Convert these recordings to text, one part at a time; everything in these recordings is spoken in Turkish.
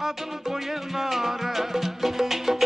adını koy Elnare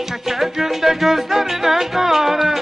Çeker günde gözlerine kare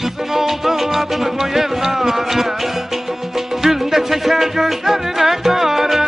Kızın oldu adını koy Elnare Günde çeker gözlerine kare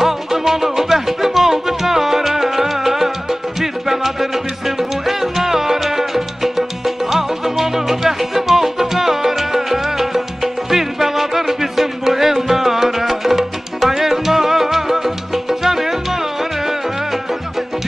Aldım onu behtim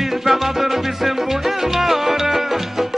Bir beladır bizim bu Elnare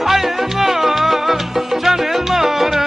Ay Elnare Can Elnare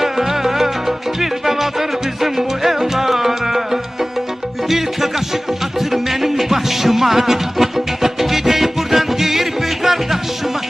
Bir beladır bizim bu Elnare Bir kakaşık atır benim başıma. Gidey buradan deyir bir kardeşime.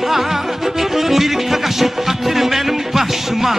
Bir kakaşık atır benim başıma.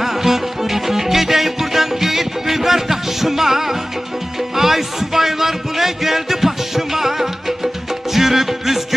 Gidey buradan deyir bir kardeşime. Ay subaylar bu ne geldi başıma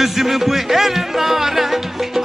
Gözümü bu elinlere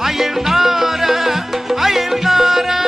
Ayınlara Ayınlara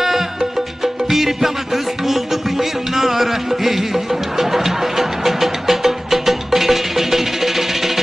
Bir bana kız oldu bu elinlere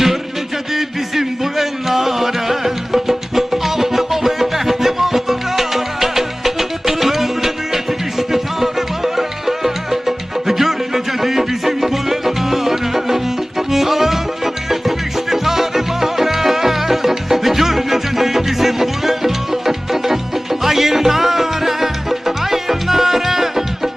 Görmecedi bizim bu elinlere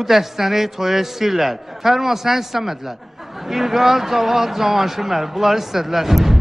Bu dəstəni toya istəyirlər. Fərma sən istəmədilər. İlqar, Cavad, Cavanşir müəllim bunları istədilər.